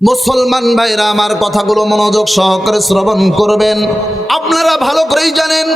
মুসলমান ভাইরা, আমার কথাগুলো মনোযোগ সহকারে শ্রবণ করবেন। আপনারা ভালো করেই জানেন,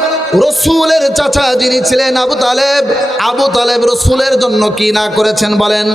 রসুলের চাচা যিনি ছিলেন আবু তালেব আবু তালেব রসুলের জন্য কি না করেছেন বলেন?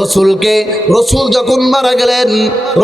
রসুলকে, রসুল যখন মারা গেলেন,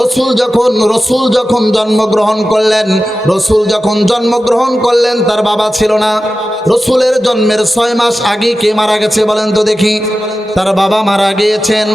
রসুল যখন রসুল যখন জন্মগ্রহণ করলেন, রসুল যখন জন্মগ্রহণ করলেন, তার বাবা ছিল না। রসুলের জন্মের ছয় মাস আগে কে মারা গেছে বলেন তো দেখি। তার বাবা মারা গিয়েছেন।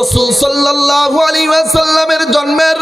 রসুল সাল্লাল্লাহু আলাইহি ওয়াসাল্লামের জন্মের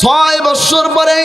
ছয় বছর পরে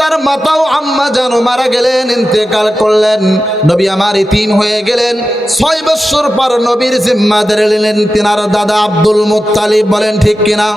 তার মাতাও আম্মা জানো মারা গেলেন, ইন্তেকাল করলেন। নবী আমার ইতিম হয়ে গেলেন। ছয় বছর পর নবীর জিম্মাদার নিলেন তিনার দাদা আব্দুল মুত্তালিব। বলেন, ঠিক কিনা?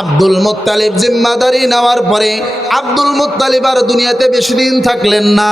আব্দুল মুত্তালিব জিম্মাদারি নেওয়ার পরে আব্দুল মুত্তালিব আর দুনিয়াতে বেশি দিন থাকলেন না।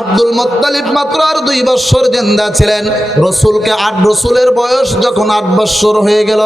আব্দুল মুত্তালিব মাত্র আর দুই বছর জিন্দা ছিলেন। রসুলকে আট রসুলের বয়স যখন আট বছর হয়ে গেল।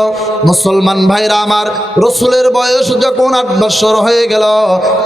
মুসলমান ভাইরা আমার, রসুলের বয়স যখন আট বছর হয়ে গেল,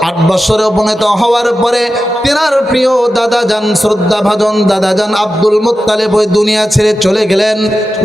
আট বছরে উপনীত হওয়ার পরে তেনার প্রিয় দাদা যান শ্রদ্ধা ভাজন দাদা যান আব্দুল মুত্তালিব ওই দুনিয়া ছেড়ে চলে গেলেন।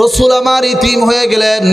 রসুল আমার ইতিম হয়ে গেলেন।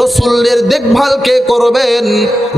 রসুলের দেখভাল কে করবেন?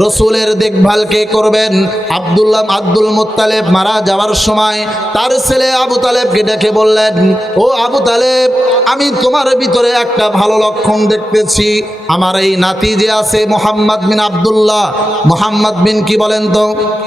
রসুলের দেখভাল কে করবেন? আব্দুল্লাহ, আব্দুল মোত্তালেব মারা যাওয়ার সময় তার ছেলে আবু তালেবকে ডেকে বললেন, ও আবু তালেব, আমি তোমার ভিতরে একটা ভালো লক্ষণ দেখতেছি। আমার এই নাতি যে আছে মোহাম্মদ বিন আব্দুল্লাহ। মোহাম্মদ বিন কি বলেন তো?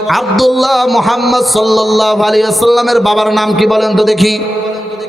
আব্দুল্লাহ মোহাম্মদ সাল্লাহ আলিয়াল্লামের বাবার নাম কি বলেন তো দেখি?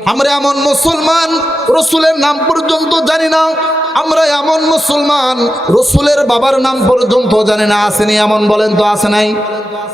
আমরা এমন মুসলমান, রসুলের নাম পর্যন্ত জানি না। আমরা এমন মুসলমান, রসুলের বাবার নাম পর্যন্ত জানি না, আসেনি এমন বলেন তো আসে নাই।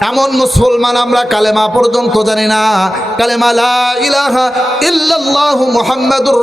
এমন মুসলমান আমরা কালেমা পর্যন্ত জানি না। কালেমা ইলাহা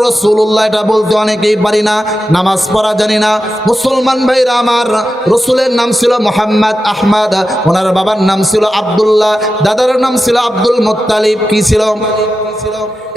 রাসূলুল্লাহ, এটা বলতে অনেকেই পারি না, নামাজ পড়া জানি না। মুসলমান ভাইরা আমার, রসুলের নাম ছিল মোহাম্মদ আহমদ, ওনার বাবার নাম ছিল আব্দুল্লাহ, দাদার নাম ছিল আব্দুল মুত্তালিব, কি ছিল?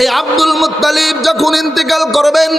এই আব্দুল মুত্তালিব যখন ইন্তেকাল করবেন,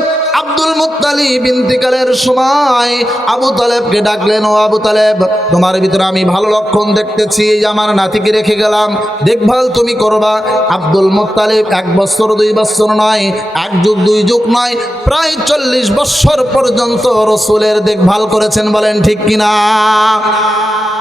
আব্দুল মুত্তালিব ইন্তেকালের সময় আবু তালেবকে ডাকলেন, ও আবু তালেব, তোমার ভিতরে আমি ভালো লক্ষণ দেখতেছি, এই আমার নাতিকে রেখে গেলাম। দেখভাল তুমি করবা। আব্দুল মুত্তালিব এক বছর, দুই বছর নয়, এক যুগ, দুই যুগ নয়, প্রায় চল্লিশ বছর পর্যন্ত রসুলের দেখভাল করেছেন বলেন ঠিক কিনা?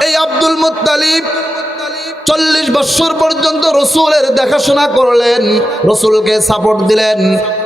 এই আব্দুল মুত্তালিব চল্লিশ বছর পর্যন্ত রসুলের দেখাশোনা করলেন, রসুলকে সাপোর্ট দিলেন।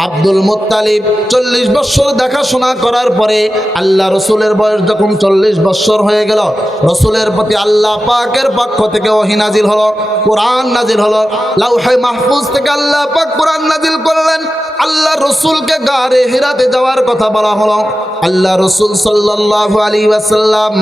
আব্দুল মুত্তালিব চল্লিশ বছর দেখাশোনা করার পরে আল্লাহ রসুলের বয়স যখন চল্লিশ বছর হয়ে গেল, রসুলের প্রতি আল্লাহ পাকের পক্ষ থেকে ওহি নাজিল হলো, কোরআন নাজিল হলো, লাউহে মাহফুজ থেকে আল্লাহ পাক কোরআন নাজিল করলেন। আল্লাহ রসুলকে গাড়ে হেরাতে যাওয়ার কথা বলা হলো। আল্লাহ রসুল সাল্লাহ আলী ওয়াসাল্লাম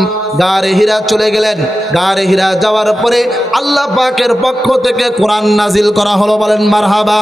গাড়ে হীরা চলে গেলেন। গাড়ে হীরা যাওয়ার পরে আল্লাহ পাকের পক্ষ থেকে কোরআন নাজিল করা হলো বলেন, মারহাবা।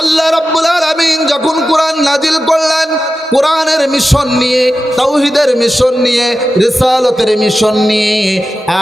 আল্লাহ রাব্বুল আলামিন যখন কোরআন নাজিল করলেন কোরআনের মিশন নিয়ে, তাওহীদের মিশন নিয়ে, রিসালতের মিশন নিয়ে,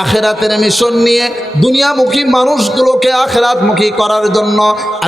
আখেরাতের মিশন নিয়ে দুনিয়ামুখী মানুষগুলোকে আখেরাতমুখী করার জন্য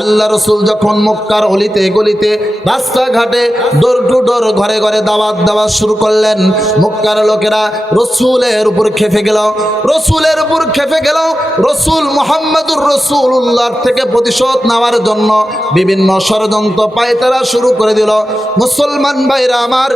আল্লাহ রসুল যখন মক্কার অলিতে গলিতে রাস্তাঘাটে ডোর টু ডোর, ঘরে ঘরে দাওয়াত দেওয়া শুরু করলেন, মক্কার লোকেরা রসুলের উপর খেপে গেল। রসুলের উপর খেপে গেল, রসুল মোহাম্মদুর রসুল্লাহর থেকে প্রতিশোধ নেওয়ার জন্য বিভিন্ন ষড়যন্ত্র পায়তারা শুরু করে দিল। মুসলমান ভাইরা আমার,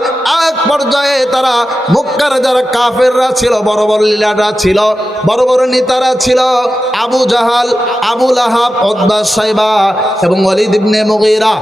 এক পর্যায়ে তারা মক্কার যারা কাফেররা ছিল, বড় বড় লীলারা ছিল, বড় বড় নেতারা ছিল, আবু জাহাল আবুল আহাব অদ্বা সাইবা এবং অলিদ ইবনে মুগিরা।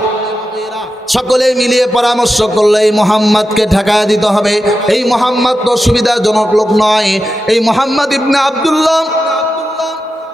সকলে মিলিয়ে পরামর্শ করলে, এই মোহাম্মদকে ঠেকা দিতে হবে। এই মোহাম্মদ তো সুবিধাজনক লোক নয়। এই মোহাম্মদ ইবনে আবদুল্লাহ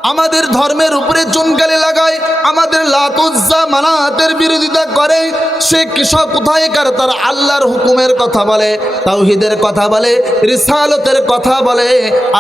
আমাদের ধর্মের উপরে চুনকালি লাগায়, আমাদের লাতুজ্জা মানাতের বিরোধিতা করে। সে কৃষক কোথায় কোথায়কার তার আল্লাহর হুকুমের কথা বলে, তাওহিদের কথা বলে, রিসালতের কথা বলে,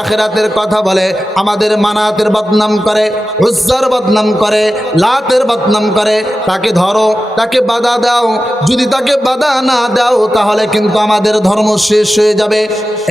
আখেরাতের কথা বলে, আমাদের মানাতের বদনাম করে উজ্জার বদনাম করে, লাতের বদনাম করে। তাকে ধরো, তাকে বাধা দাও, যদি তাকে বাধা না দাও, তাহলে কিন্তু আমাদের ধর্ম শেষ হয়ে যাবে।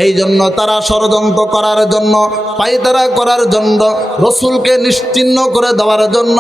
এই জন্য তারা ষড়যন্ত্র করার জন্য পায়তারা করার জন্য রসুলকে নিশ্চিন্ন করে দেওয়ার জন্য,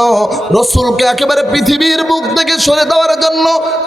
রসুলকে একেবারে পৃথিবীর মুখ থেকে সরে দেওয়ার জন্য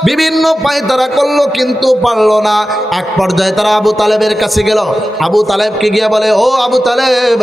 বিভিন্ন পায়তারা করল, কিন্তু পারল না। এক পর্যায়ে তারা আবু তালেবের কাছে গেল। আবু তালেবকে গিয়ে বলে, ও আবু তালেব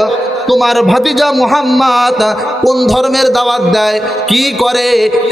তোমার ভাতিজা মুহাম্মদ কোন ধর্মের দাওয়াত দেয়? কি করে?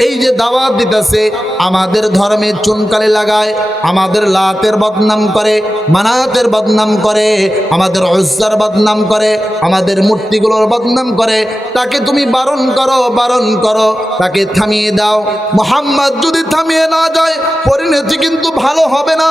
এই যে দাওয়াত দিতেছে, আমাদের ধর্মের চুনকালি লাগায়, আমাদের লাতের বদনাম করে, মানাতের বদনাম করে, আমাদের অজ্জার বদনাম করে, আমাদের মূর্তিগুলোর বদনাম করে। তাকে তুমি বারণ করো বারণ করো, তাকে থামিয়ে দাও। মোহাম্মদ যদি থামিয়ে না যায়, পরিণতি কিন্তু ভালো হবে না।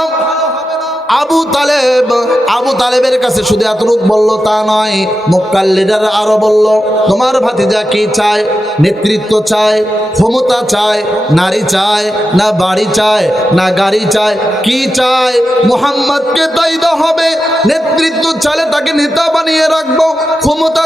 আবু তালেব, আবু তালেবের কাছে শুধু এতটুক বলল, তা নয়। মক্কার লিডার আরও বলল, তোমার ভাতিজা কি চায়? নেতৃত্ব চায়? ক্ষমতা চায়? নারী চায়? না বাড়ি চায়? না গাড়ি চায়? কি চায়? মোহাম্মদকে তাই হবে। নেতৃত্ব চালে তাকে নেতা বানিয়ে রাখব। ক্ষমতা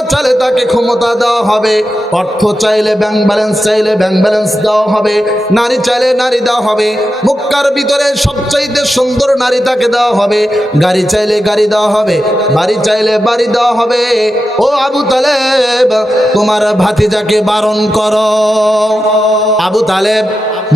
তাকে ক্ষমতা দেওয়া হবে। অর্থ চাইলে ব্যাংক ব্যালেন্স চাইলে ব্যাংক ব্যালেন্স দেওয়া হবে। নারী চাইলে নারী দেওয়া হবে। মক্কার ভিতরে সবচাইতে সুন্দর নারী তাকে দেওয়া হবে। গাড়ি চাইলে গাড়ি দেওয়া হবে। বাড়ি চাইলে বাড়ি দেওয়া হবে। ও আবু তালেব, তোমার ভাতিজাকে বারণ করো। আবু তালেব,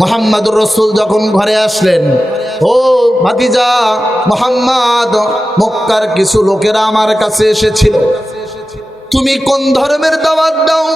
মোহাম্মদুর রসুল যখন ঘরে আসলেন, ও ভাতিজা, মোহাম্মদ, মক্কার কিছু লোকেরা আমার কাছে এসেছিল। তুমি কোন ধর্মের দাওয়াত দাও?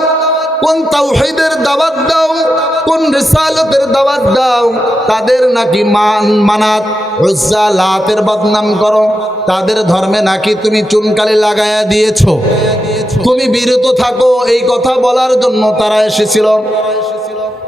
কোন তাওহিদের দাওয়াত দাও? কোন রিসালতের দাওয়াত দাও? তাদের নাকি মান মানাত উজ্জা লাতের বদনাম করো। তাদের ধর্মে নাকি তুমি চুনকালি লাগায়া দিয়েছ। তুমি বিরত থাকো, এই কথা বলার জন্য তারা এসেছিল।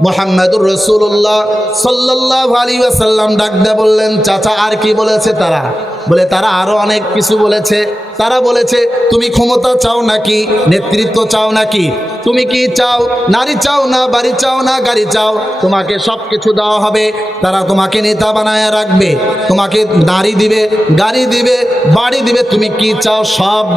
মোহাম্মদুর রসুল্লাহ সাল্লাহ আলী আসাল্লাম ডাক দিয়ে বললেন, চাচা, আর কি বলেছে তারা? বলে, তারা আরও অনেক কিছু বলেছে। তারা বলেছে, তুমি ক্ষমতা চাও নাকি? নেতৃত্ব চাও নাকি? তুমি কি চাও? নারী চাও না, বাড়ি চাও না, গাড়ি চাও? তোমাকে সব কিছু দেওয়া হবে। তারা তোমাকে নেতা বানায় রাখবে, তোমাকে নারী দিবে, গাড়ি দিবে, বাড়ি দিবে। তুমি কি চাও সব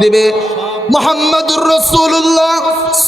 দিবে? মোহাম্মদুর রসুল্লাহ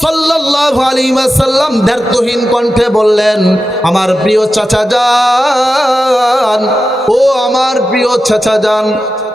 সাল্লাহ আলী ওয়াসাল্লাম দ্ব্যর্থহীন কণ্ঠে বললেন, আমার প্রিয় চাচা যান, ও আমার প্রিয় চাচা যান,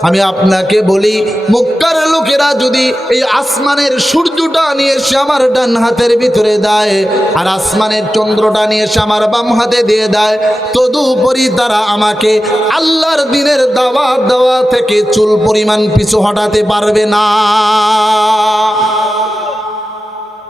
আমি আপনাকে বলি, মুক্কার লোকেরা যদি এই আসমানের সূর্যটা নিয়ে এসে আমার ডান হাতের ভিতরে দেয়, আর আসমানের চন্দ্রটা নিয়ে এসে আমার বাম হাতে দিয়ে দেয়, তদুপরি তারা আমাকে আল্লাহর দিনের দাওয়া দেওয়া থেকে চুল পরিমাণ পিছু হটাতে পারবে না।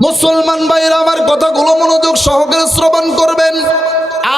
মুসলমান ভাইরা আমার কথাগুলো মনোযোগ সহকারে শ্রবণ করবেন।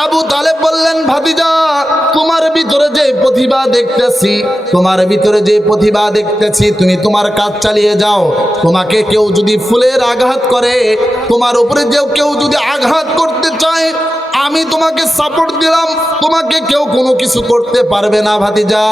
আবু তালেব বললেন, ভাতিজা, তোমার ভিতরে যে প্রতিভা দেখতেছি, তোমার ভিতরে যে প্রতিভা দেখতেছি, তুমি তোমার কাজ চালিয়ে যাও। তোমাকে কেউ যদি ফুলের আঘাত করে, তোমার উপরে যে কেউ যদি আঘাত করতে চায়, আমি তোমাকে সাপোর্ট দিলাম। তোমাকে কেউ কোনো কিছু করতে পারবে না, ভাতিজা।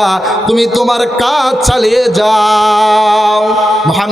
তুমি তোমার কাজ চালিয়ে যাও।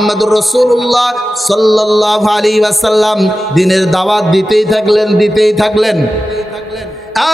মোহাম্মদুর রসুল্লাহ সাল্লাহ আলী ওয়াসাল্লাম দিনের দাওয়াত দিতেই থাকলেন দিতেই থাকলেন।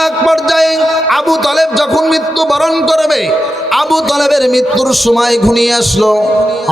এক পর্যায়ে আবু তালেব যখন মৃত্যুবরণ করবে, আবু তালেবের মৃত্যুর সময় ঘনিয়ে আসলো।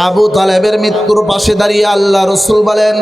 আবু তালেবের মৃত্যুর পাশে দাঁড়িয়ে আল্লাহ রসুল বলেন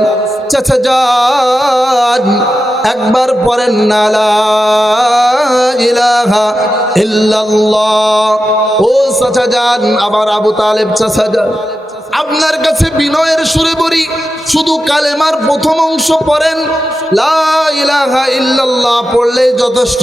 একবার পরেন নালা ইলাহা ও চাচা যান, আবার আবু তালেব চাচা যান। আপনার কাছে বিনয়ের সুরে বলি, শুধু কালেমার প্রথম অংশ পড়েন। ইল্লাল্লাহ পড়লেই যথেষ্ট।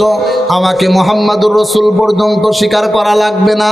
আমাকে মোহাম্মদুর রসুল পর্যন্ত স্বীকার করা লাগবে না।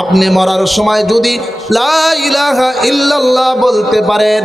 আপনি মরার সময় যদি লা ইলাহা ইল্লাল্লাহ বলতে পারেন,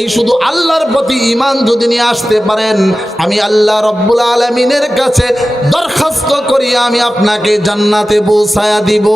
এই শুধু আল্লাহর প্রতি ইমান যদি নিয়ে আসতে পারেন, আমি আল্লাহ রব্বুল আলমিনের কাছে দরখাস্ত করি, আমি আপনাকে জান্নাতে পৌঁছায়া দিব।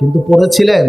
কিন্তু পড়েছিলেন।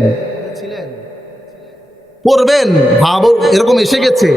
পড়বেন, ভাব, এরকম এসে গেছে।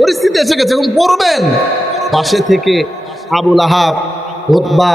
পরিস্থিতি এসে গেছে, এখন পড়বেন। পাশে থেকে আবুল আহাব, উতবা,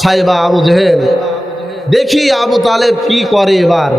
সাইবা, আবু জেহেল। দেখি আবু তালেব কি করে এবার।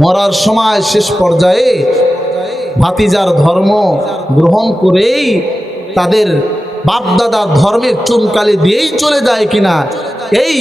মরার সময় শেষ পর্যায়ে ভাতিজার ধর্ম গ্রহণ করেই তাদের বাপদাদার ধর্মের চুনকালি দিয়েই চলে যায় কিনা, এই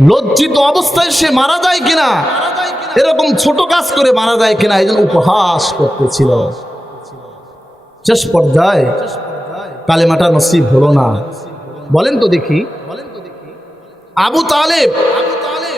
লজ্জিত অবস্থায় সে মারা যায় কিনা? এরকম ছোট কাজ করে মারা যায় কিনা? এই উপহাস করতেছিল। শেষ পর্যায়ে কালেমাটা নসিব হলো না। বলেন তো দেখি। আবু তালেব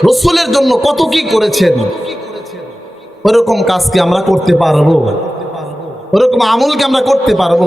রসুলের জন্য কত কি করেছেন? ওরকম কাজকে আমরা করতে পারব। ওরকম আমলকে আমরা করতে পারব।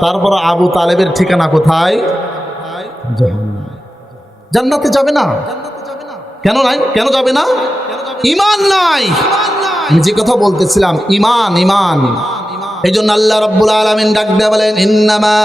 তারপর আবু তালেবের ঠিকানা কোথায়? জাহান্নাম। জান্নাতে যাবে না। কেন নাই? কেন যাবে না? ইমান নাই। যে কথা বলতেছিলাম, ইমান ইমান। এই জন্য আল্লাহ রব্বুল আলমিন ডাক দিয়ে বলেন, ইন্নামা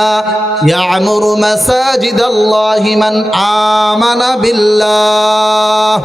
ইয়ামুরু মাসাজিদাল্লাহি মান আমানা বিল্লাহ।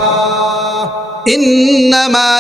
ইন্নামা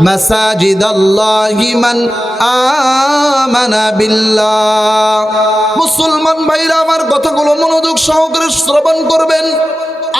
مساجد الله من آمن بالله মুসলমান ভাইরা আমার কথাগুলো মনোযোগ সহকারে শ্রবণ করবেন।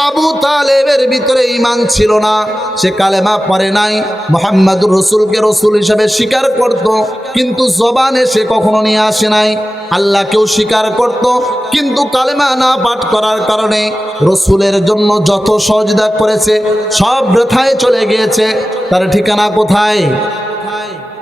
আবু তালেবের ভিতরে ইমান ছিল না। সে কালেমা পরে নাই। মোহাম্মদুর রসুলকে রসুল হিসাবে স্বীকার করত, কিন্তু জবানে সে কখনো নিয়ে আসে নাই। আল্লাহকেও স্বীকার করত, কিন্তু কালেমা না পাঠ করার কারণে রসুলের জন্য যত সহযোগিতা করেছে, সব বৃথায় চলে গিয়েছে। তার ঠিকানা কোথায়?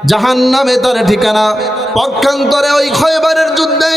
জাহান নামে তার ঠিকানা। পক্ষান্তরে ওই খয়বারের যুদ্ধে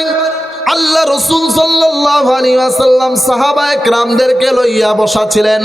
আল্লাহ রসুল সাল্লাহ আলী আসাল্লাম সাহাবা একরামদেরকে লইয়া বসা ছিলেন।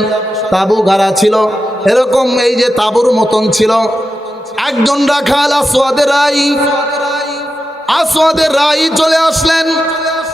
তাবু গাড়া ছিল, এরকম এই যে তাবুর মতন ছিল। একজন রাখাল আসোয়াদের রাই আসোয়াদের রাই চলে আসলেন।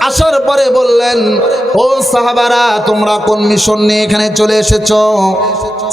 আসার পরে বললেন, ও সাহাবারা, তোমরা কোন মিশন নিয়ে এখানে চলে এসেছ?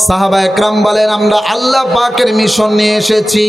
সাহাবা একরাম বলেন, আমরা আল্লাহ পাকের মিশন নিয়ে এসেছি,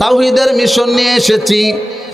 তাওহিদের মিশন নিয়ে এসেছি।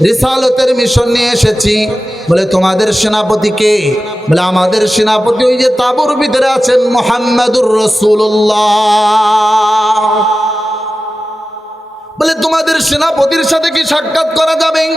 রিসালতের মিশন নিয়ে এসেছি। বলে, তোমাদের সেনাপতি কে? বলে, আমাদের সেনাপতি ওই যে তাবুর ভিতরে আছেন মোহাম্মদুর রসুল্লাহ বলে, তোমাদের সেনাপতির সাথে কি সাক্ষাৎ করা যাবে?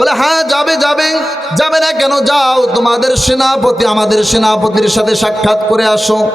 বলে হ্যাঁ যাবে যাবে। যাবে না কেন? যাও, তোমাদের সেনাপতি, আমাদের সেনাপতির সাথে সাক্ষাৎ করে আসো।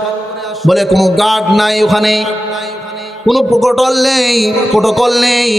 বলে, কোনো গার্ড নাই ওখানে। কোনো প্রোটোকল নেই প্রোটোকল নেই,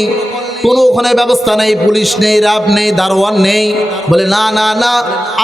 কোনো ওখানে ব্যবস্থা নেই, পুলিশ নেই র্যাব নেই, দারোয়ান নেই। বলে, না না না,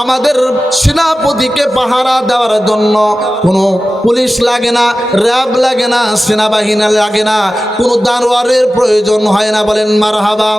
আমাদের সেনাপতিকে পাহারা দেওয়ার জন্য কোনো পুলিশ লাগে না র্যাব লাগে না, সেনাবাহিনী লাগে না, কোনো দারোয়ারের প্রয়োজন হয় না। বলেন মার হাবা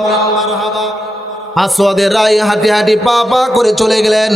রায় হাঁটি হাঁটি পা পা করে চলে গেলেন।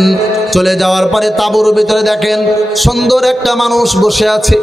চলে যাওয়ার পরে তাঁবুর ভিতরে দেখেন, সুন্দর একটা মানুষ বসে আছে।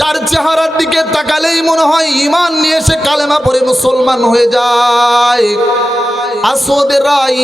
যার চেহারার দিকে তাকালেই মনে হয় ইমান নিয়ে সে কালেমা পরে মুসলমান হয়ে যায়। আসওয়াদের রাই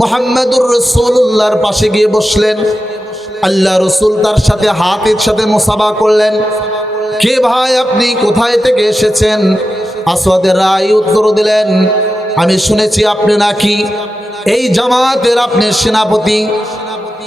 মোহাম্মদুর রসুল্লাহর পাশে গিয়ে বসলেন। আল্লাহ রসুল তার সাথে হাতের সাথে মোসাবা করলেন। কে ভাই আপনি? কোথায় থেকে এসেছেন? আসওয়াদের রায় উত্তর দিলেন, আমি শুনেছি আপনি নাকি এই জামাতের আপনি সেনাপতি।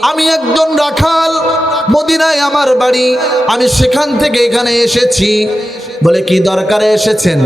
আমি একজন রাখাল, মদিনায় আমার বাড়ি। আমি সেখান থেকে এখানে এসেছি। বলে, কি দরকারে এসেছেন?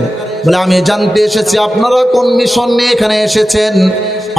বলে, আমি জানতে এসেছি, আপনারা কোন মিশন নিয়ে এখানে এসেছেন?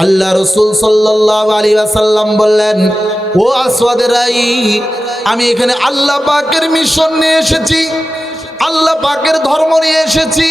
আল্লাহ রসুল সাল্লাহ আলী বললেন, ও আসওয়াদেরাই আমি এখানে আল্লাহ পাকের মিশন নিয়ে এসেছি। আল্লাহ পাকের ধর্ম নিয়ে এসেছি।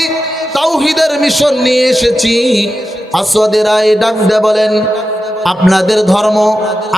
তাওহিদের মিশন নিয়ে এসেছি। আসওয়াদেরাই ডাক বলেন আপনাদের ধর্ম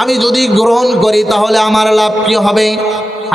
আমি যদি গ্রহণ করি তাহলে আমার লাভ কি হবে?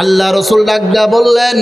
আল্লাহ রসুল ডাকদা বললেন,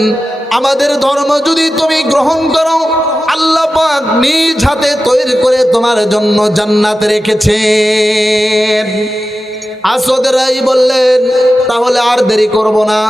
আমাদের ধর্ম যদি তুমি গ্রহণ করো, আল্লাহ নিজ হাতে তৈরি করে তোমার জন্য জান্নাত রেখেছেন। আসদরাই বললেন, তাহলে আর দেরি করব না,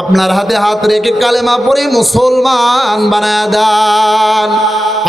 আপনার হাতে হাত রেখে কালেমা পরে মুসলমান বানায় দান।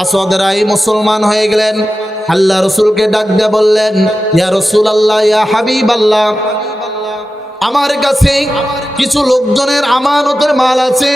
আসদরাই মুসলমান হয়ে গেলেন আল্লাহ রসুলকে ডাক দিয়ে বললেন, ইয়া রসুল আল্লাহ ইয়া হাবিব আল্লাহ আমার কাছে কিছু লোকজনের আমানতের মাল আছে,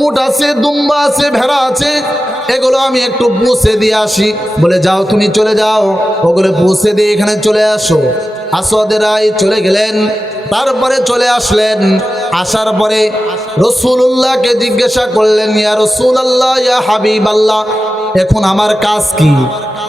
উট আছে, দুম্বা আছে, ভেড়া আছে, এগুলো আমি একটু পৌঁছে দিয়ে আসি। বলে, যাও তুমি চলে যাও। ওগুলো পৌঁছে দিয়ে এখানে চলে আসো। আসদেরাই চলে গেলেন, তারপরে চলে আসলেন। আসার পরে রসুল্লাহকে জিজ্ঞাসা করলেন, ইয়া রসুল আল্লাহ ইয়া হাবিব আল্লাহ এখন আমার কাজ কি?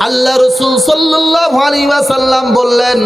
আল্লাহ রসুল সাল্লাম বললেন,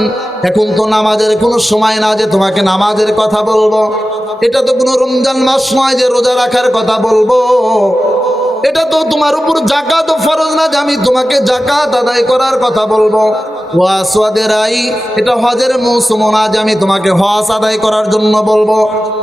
এখন তো নামাজের কোনো সময় না যে তোমাকে নামাজের কথা বলব। এটা তো কোনো রমজান মাস নয় যে রোজা রাখার কথা বলব। এটা তো তোমার উপর জাকাত ফরজ না যে আমি তোমাকে জাকাত আদায় করার কথা বলব। ওয়াসওয়াদের আই এটা হজের মৌসুম না যে আমি তোমাকে হজ আদায় করার জন্য বলব।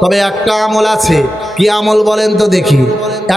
তবে একটা আমল আছে, কি আমল বলেন তো দেখি।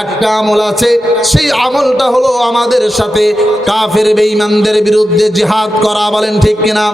একটা আমল আছে, সেই আমলটা হলো আমাদের সাথে কাফের বেঈমানদের বিরুদ্ধে জিহাদ করা, বলেন ঠিক কিনা?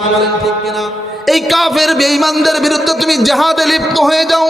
এই কাফের বেঈমানদের বিরুদ্ধে তুমি জেহাদে লিপ্ত হয়ে যাও।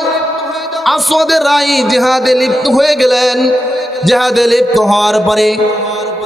আসওয়াদের রাই জেহাদে লিপ্ত হয়ে গেলেন। জেহাদে লিপ্ত হওয়ার পরে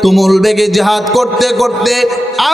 তুমুল বেগে জেহাদ করতে করতে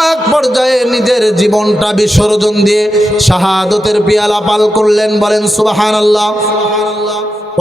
আগ পর্যায়ে নিজের জীবনটা বিসর্জন দিয়ে শাহাদতের পিয়ালা পাল করলেন, বলেন সুবাহান আল্লাহ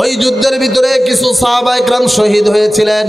ওই যুদ্ধের ভিতরে কিছু সাহাবা একরাম শহীদ হয়েছিলেন।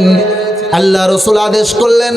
আল্লাহ রসুল আদেশ করলেন,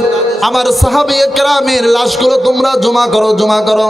আমার সাহাবি একরামের লাশগুলো তোমরা জমা করো জমা করো।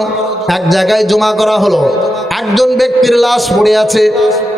এক জায়গায় জমা করা হলো। একজন ব্যক্তির লাশ পড়ে আছে।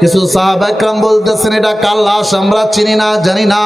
কিছু সাহাব একরাম বলতেছেন, এটা কার লাশ? আমরা চিনি না, জানি না।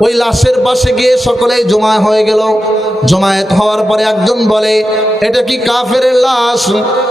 ওই লাশের পাশে গিয়ে সকলেই জমা হয়ে গেল। জমায়েত হওয়ার পরে একজন বলে, এটা কি কাফের লাশ?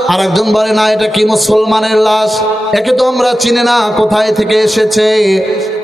আর একজন বলে, না, এটা কি মুসলমানের লাশ? একে তো আমরা চিনি না, কোথায় থেকে এসেছে?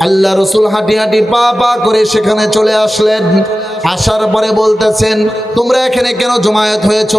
আল্লাহ রসুল হাঁটি হাঁটি পা পা করে সেখানে চলে আসলেন। আসার পরে বলতেছেন, তোমরা এখানে কেন জমায়েত হয়েছ?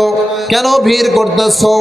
কেন ভিড় করতেছো?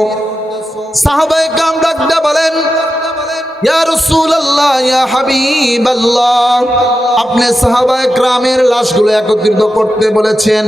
সাহাবাই কাম ডাকতে বলেন আপনি সাহাবায়ে লাশগুলো একত্রিত করতে বলেছেন,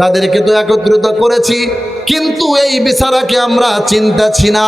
তাদেরকে তো একত্রিত করেছি। কিন্তু এই বিচারাকে আমরা চিন্তাছি না।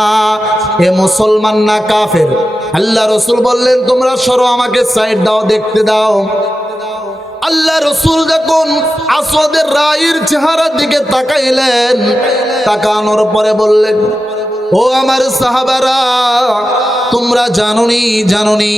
এ মুসলমান না কাফের? আল্লাহ রসুল বললেন, তোমরা সরো আমাকে সাইড দাও, দেখতে দাও। আল্লাহ রসুল যখন আসওয়াদের রায়ের চেহারার দিকে তাকাইলেন, তাকানোর পরে বললেন, ও আমার সাহাবারা, তোমরা জানোনি জানোনি।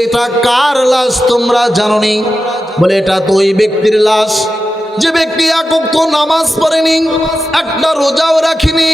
এটা কার লাশ তোমরা জানোনি? বলে, এটা তো ওই ব্যক্তির লাশ। যে ব্যক্তি একক তো নামাজ পড়েনি, একটা রোজাও রাখিনি,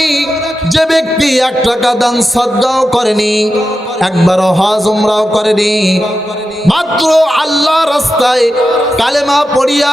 যে ব্যক্তি এক টাকা দান সদ্গাও করেনি একবারও হজ উমরাও করেনি, মাত্র আল্লাহ রাস্তায় কালেমা পড়িয়া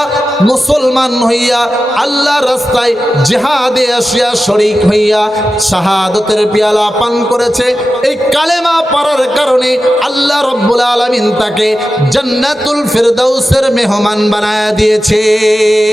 মুসলমান হইয়া, আল্লাহ রাস্তায় জেহাদে আসিয়া শরিক হইয়া শাহাদতের পিয়ালা পান করেছে, এই কালেমা পড়ার কারণে আল্লাহ রব্বুল আলমিন তাকে জান্নাতুল ফেরদাউসের মেহমান বানায়া দিয়েছেন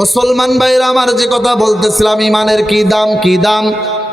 মুসলমান ভাইরা আমার যে কথা বলতেছিলাম, ইমানের কি দাম কি দাম?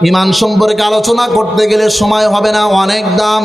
ইমান সম্পর্কে আলোচনা করতে গেলে সময় হবে না, অনেক দাম।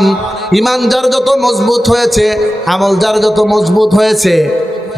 ইমান যার যত মজবুত হয়েছে, আমল যার যত মজবুত হয়েছে,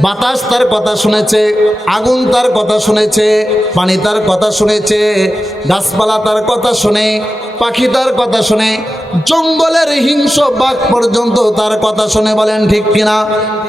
বাতাস তার কথা শুনেছে, আগুন তার কথা শুনেছে, পানি তার কথা শুনেছে, গাছপালা তার কথা শুনে, পাখি তার কথা শুনে, জঙ্গলের হিংস বাঘ পর্যন্ত তার কথা শুনে বলেন ঠিক কিনা?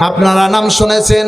আপনারা নাম শুনেছেন?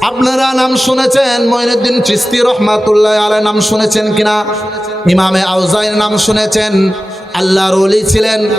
আপনারা নাম শুনেছেন? মঈনুদ্দিন চিস্তি রহমাতুল্লাহ আলাই নাম শুনেছেন কিনা? ইমামে আউজাইর নাম শুনেছেন। আল্লাহর অলি ছিলেন।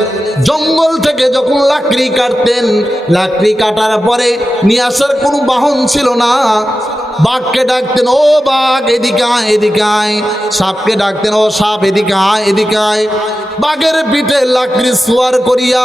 জঙ্গল থেকে যখন লাকড়ি কাটতেন, লাকড়ি কাটার পরে নিয়ে আসার কোনো বাহন ছিল না। বাঘকে ডাকতেন, ও বাঘ, এদিকে আয় এদিকে আয়। সাপকে ডাকতেন, ও সাপ, এদিকে আয় এদিকে আয়। বাঘের পিঠে লাকড়ি সোয়ার করিয়া,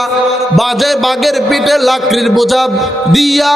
বাজে বাঘের পিঠে লাকড়ির বোঝা দিয়া,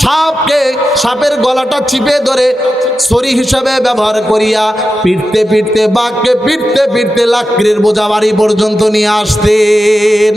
সাপকে সাপের গলাটা চিপে ধরে ছড়ি হিসাবে ব্যবহার করিয়া পিটতে পিটতে বাঘকে পিটতে পিটতে লাকড়ির বোঝা বাড়ি পর্যন্ত নিয়ে আসতেন।